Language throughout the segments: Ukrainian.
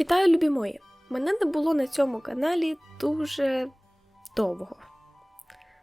Вітаю, любі мої! Мене не було на цьому каналі дуже довго.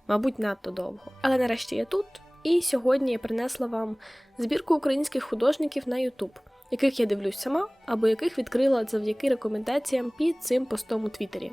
Мабуть, надто довго. Але нарешті я тут, і сьогодні я принесла вам збірку українських художників на YouTube, яких я дивлюсь сама, або яких відкрила завдяки рекомендаціям під цим постом у Твіттері.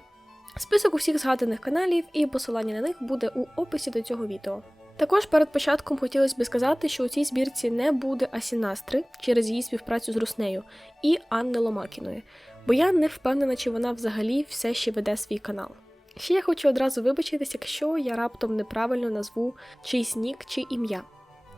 Список усіх згаданих каналів і посилання на них буде у описі до цього відео. Також перед початком хотілося б сказати, що у цій збірці не буде Асінастри через її співпрацю з Руснею і Анни Ломакіної, бо я не впевнена, чи вона взагалі все ще веде свій канал. Ще я хочу одразу вибачитись, якщо я раптом неправильно назву чийсь нік чи ім'я.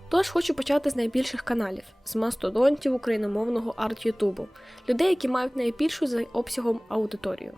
Тож хочу почати з найбільших каналів, з мастодонтів україномовного арт-ютубу, людей, які мають найбільшу за обсягом аудиторію.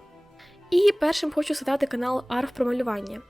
І першим хочу згадати канал Арф про малювання.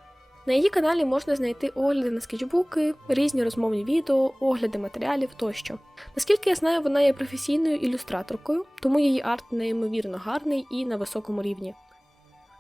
На її каналі можна знайти огляди на скетчбуки, різні розмовні відео, огляди матеріалів тощо. Наскільки я знаю, вона є професійною ілюстраторкою, тому її арт неймовірно гарний і на високому рівні.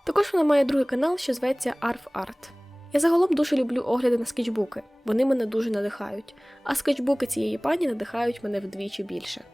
Також вона має другий канал, що зветься Arf Art. Я загалом дуже люблю огляди на скетчбуки, вони мене дуже надихають, а скетчбуки цієї пані надихають мене вдвічі більше.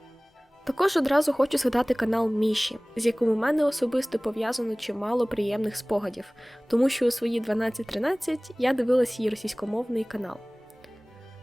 Також одразу хочу згадати канал Міші, з яким у мене особисто пов'язано чимало приємних спогадів, тому що у свої 12-13 я дивилась її російськомовний канал.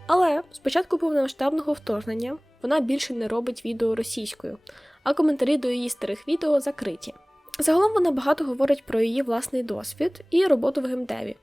Але з початку повномасштабного вторгнення вона більше не робить відео російською, а коментарі до її старих відео закриті. Загалом вона багато говорить про її власний досвід і роботу в геймдеві,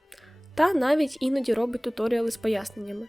та навіть іноді робить туторіали з поясненнями.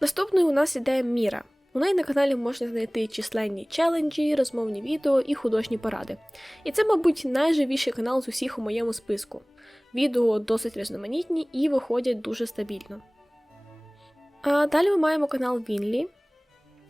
Наступною у нас іде Міра. У неї на каналі можна знайти численні челенджі, розмовні відео і художні поради. І це, мабуть, найживіший канал з усіх у моєму списку. Відео досить різноманітні і виходять дуже стабільно. А далі ми маємо канал Вінлі.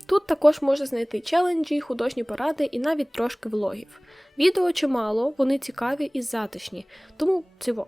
Тут також можна знайти челенджі, художні поради і навіть трошки влогів. Відео чимало, вони цікаві і затишні, тому цього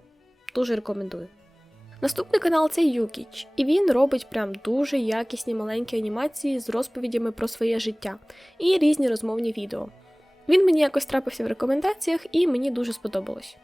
дуже рекомендую. Наступний канал це Юкіч, і він робить прям дуже якісні маленькі анімації з розповідями про своє життя і різні розмовні відео. Він мені якось трапився в рекомендаціях і мені дуже сподобалось.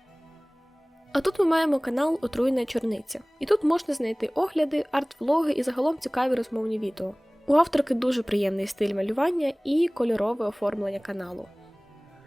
А тут ми маємо канал Отруйна Чорниця, і тут можна знайти огляди, арт-влоги і загалом цікаві розмовні відео. У авторки дуже приємний стиль малювання і кольорове оформлення каналу.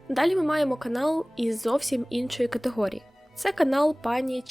Далі ми маємо канал із зовсім іншої категорії. Це канал пані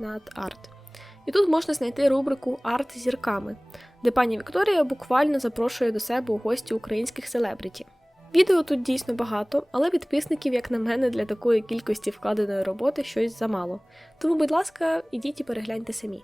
Nut Art. І тут можна знайти рубрику Арт зірками, де пані Вікторія буквально запрошує до себе у гості українських селебриті. Відео тут дійсно багато, але підписників, як на мене, для такої кількості вкладеної роботи щось замало. Тому, будь ласка, ідіть і перегляньте самі.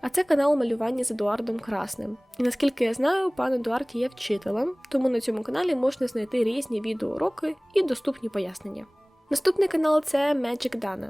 А це канал малювання з Едуардом Красним. І наскільки я знаю, пан Едуард є вчителем, тому на цьому каналі можна знайти різні відеоуроки і доступні пояснення. Наступний канал це Magic Dana.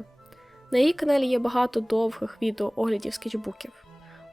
На її каналі є багато довгих відео оглядів скетчбуків.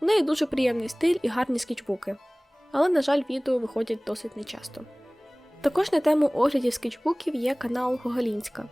У неї дуже приємний стиль і гарні скетчбуки, але, на жаль, відео виходять досить нечасто. Також на тему оглядів скетчбуків є канал Гогалінська.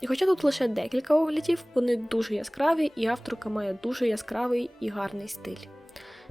І хоча тут лише декілька оглядів, вони дуже яскраві, і авторка має дуже яскравий і гарний стиль.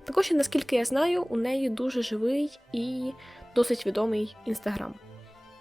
Також, наскільки я знаю, у неї дуже живий і досить відомий інстаграм.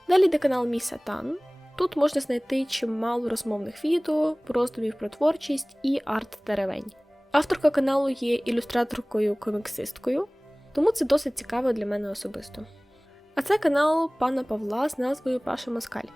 Далі йде канал Мій Сатан. Тут можна знайти чимало розмовних відео, роздумів про творчість і арт-деревень. Авторка каналу є ілюстраторкою-коміксисткою, тому це досить цікаво для мене особисто. А це канал пана Павла з назвою Паша Москаль.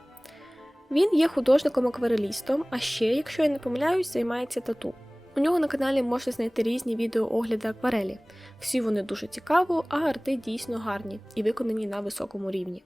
Він є художником-акварелістом, а ще, якщо я не помиляюсь, займається тату. У нього на каналі можна знайти різні відеоогляди акварелі. Всі вони дуже цікаво, а арти дійсно гарні і виконані на високому рівні.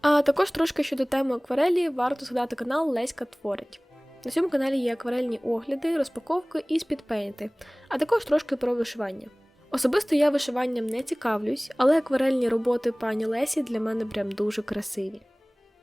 А також трошки щодо теми акварелі варто згадати канал Леська Творить. На цьому каналі є акварельні огляди, розпаковки і спідпейнти, а також трошки про вишивання. Особисто я вишиванням не цікавлюсь, але акварельні роботи пані Лесі для мене прям дуже красиві.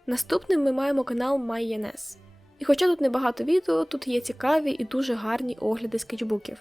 Наступним ми маємо канал MyNS. І хоча тут небагато відео, тут є цікаві і дуже гарні огляди скетчбуків.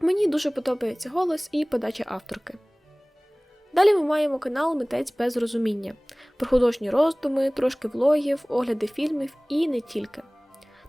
Мені дуже подобається голос і подача авторки. Далі ми маємо канал Митець без розуміння про художні роздуми, трошки влогів, огляди фільмів і не тільки.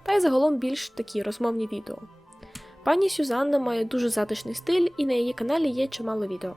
Та й загалом більш такі розмовні відео. Пані Сюзанна має дуже затишний стиль, і на її каналі є чимало відео.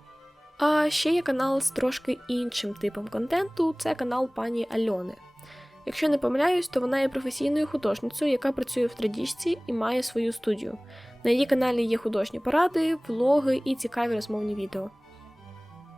А ще є канал з трошки іншим типом контенту це канал пані Альони. Якщо не помиляюсь, то вона є професійною художницею, яка працює в традіжці і має свою студію. На її каналі є художні поради, влоги і цікаві розмовні відео.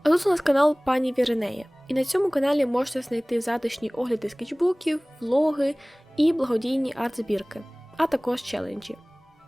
А тут у нас канал пані Віринея, і на цьому каналі можна знайти затишні огляди скетчбуків, влоги і благодійні арт-збірки, а також челенджі.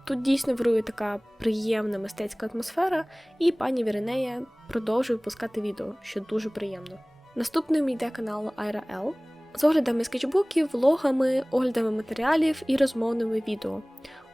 Тут дійсно вирує така приємна мистецька атмосфера, і пані Віринея продовжує випускати відео, що дуже приємно. Наступним йде канал Айра L з оглядами скетчбуків, влогами, оглядами матеріалів і розмовними відео.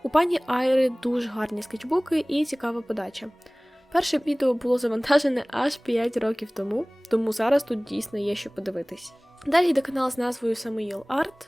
У пані Айри дуже гарні скетчбуки і цікава подача. Перше відео було завантажене аж 5 років тому, тому зараз тут дійсно є що подивитись. Далі йде канал з назвою Samuel Art,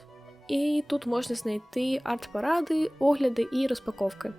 і тут можна знайти арт-поради, огляди і розпаковки.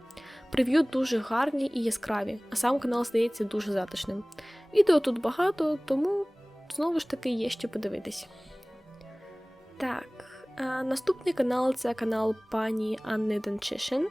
Прев'ю дуже гарні і яскраві, а сам канал здається дуже затишним. Відео тут багато, тому знову ж таки є що подивитись. Так, наступний канал це канал пані Анни Денчишин,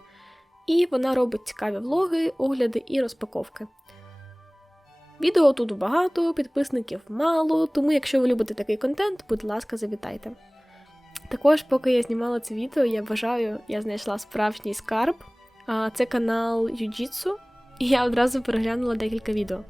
і вона робить цікаві влоги, огляди і розпаковки. Відео тут багато, підписників мало, тому якщо ви любите такий контент, будь ласка, завітайте. Також, поки я знімала це відео, я вважаю, я знайшла справжній скарб. Це канал Юджітсу, і я одразу переглянула декілька відео.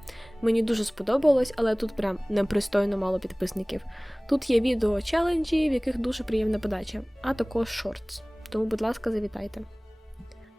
Мені дуже сподобалось, але тут прям непристойно мало підписників. Тут є відео челенджі, в яких дуже приємна подача, а також шортс. Тому, будь ласка, завітайте.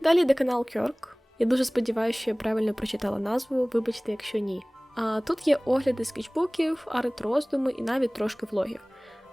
Далі йде канал Кьорк. Я дуже сподіваюся, що я правильно прочитала назву, вибачте, якщо ні. А тут є огляди скетчбуків, арт-роздуми і навіть трошки влогів.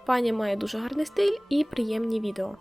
Пані має дуже гарний стиль і приємні відео.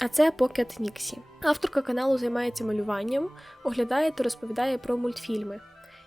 А це Pocket Nixie. Авторка каналу займається малюванням, оглядає та розповідає про мультфільми,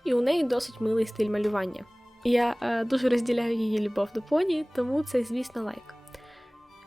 і у неї досить милий стиль малювання. Я е, дуже розділяю її любов до поні, тому це, звісно, лайк.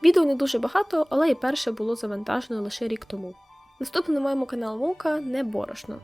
Відео не дуже багато, але і перше було завантажено лише рік тому. Наступно маємо канал Мука не борошно.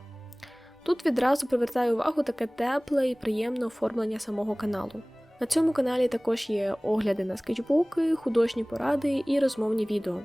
Тут відразу привертаю увагу таке тепле і приємне оформлення самого каналу. На цьому каналі також є огляди на скетчбуки, художні поради і розмовні відео.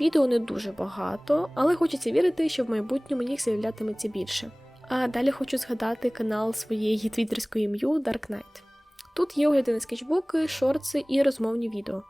Відео не дуже багато, але хочеться вірити, що в майбутньому їх з'являтиметься більше. А далі хочу згадати канал своєї твіттерської м'ю Dark Knight. Тут є огляди на скетчбуки, шорти і розмовні відео.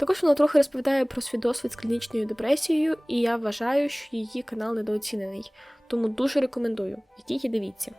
Також вона трохи розповідає про свій досвід з клінічною депресією, і я вважаю, що її канал недооцінений, тому дуже рекомендую. Йдіть і дивіться.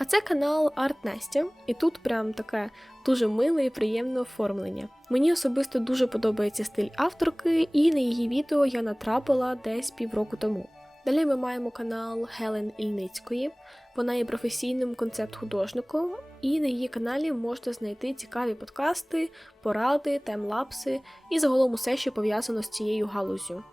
А це канал Арт Настя, і тут прям таке дуже миле і приємне оформлення. Мені особисто дуже подобається стиль авторки, і на її відео я натрапила десь півроку тому. Далі ми маємо канал Гелен Ільницької. Вона є професійним концепт-художником, і на її каналі можна знайти цікаві подкасти, поради, таймлапси і загалом усе, що пов'язано з цією галузю.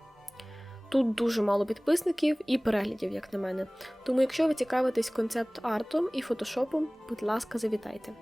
Тут дуже мало підписників і переглядів, як на мене. Тому, якщо ви цікавитесь концепт-артом і фотошопом, будь ласка, завітайте.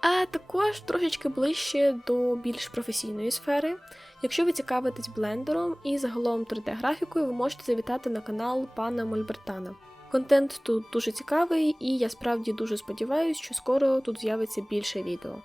А також трошечки ближче до більш професійної сфери. Якщо ви цікавитесь блендером і загалом 3D-графікою, ви можете завітати на канал пана Мольбертана. Контент тут дуже цікавий, і я справді дуже сподіваюся, що скоро тут з'явиться більше відео.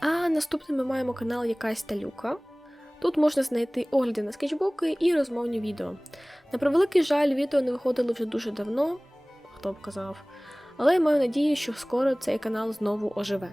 А наступним ми маємо канал Якась Талюка. Тут можна знайти огляди на скетчбуки і розмовні відео. На превеликий жаль, відео не виходило вже дуже давно, хто б казав, але я маю надію, що скоро цей канал знову оживе.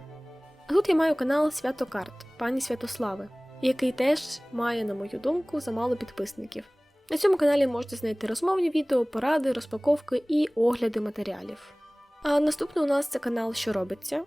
А тут я маю канал Святокарт пані Святослави, який теж має, на мою думку, замало підписників. На цьому каналі можете знайти розмовні відео, поради, розпаковки і огляди матеріалів. А наступний у нас це канал Що робиться.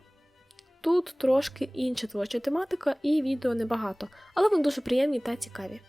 Тут трошки інша творча тематика і відео небагато, але вони дуже приємні та цікаві.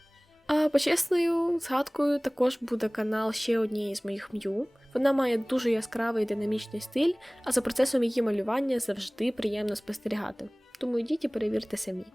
А почесною згадкою також буде канал ще однієї з моїх м'ю. Вона має дуже яскравий динамічний стиль, а за процесом її малювання завжди приємно спостерігати. Тому йдіть і перевірте самі.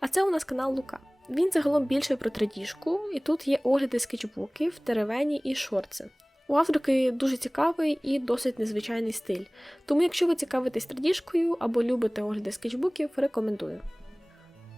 А це у нас канал Лука. Він загалом більше про традіжку, і тут є огляди скетчбуків, теревені і шорти. У авторки дуже цікавий і досить незвичайний стиль. Тому, якщо ви цікавитесь традіжкою або любите огляди скетчбуків, рекомендую.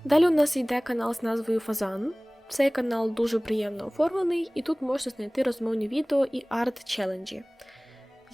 Далі у нас йде канал з назвою Фазан. Цей канал дуже приємно оформлений, і тут можна знайти розмовні відео і арт-челенджі.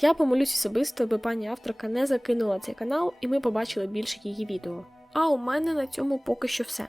Я помолюсь особисто, аби пані авторка не закинула цей канал, і ми побачили більше її відео. А у мене на цьому поки що все.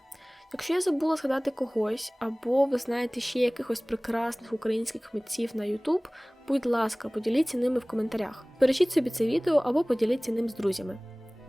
Якщо я забула згадати когось, або ви знаєте ще якихось прекрасних українських митців на YouTube, будь ласка, поділіться ними в коментарях. Бережіть собі це відео або поділіться ним з друзями.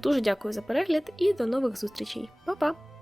Дуже дякую за перегляд і до нових зустрічей. Па-па!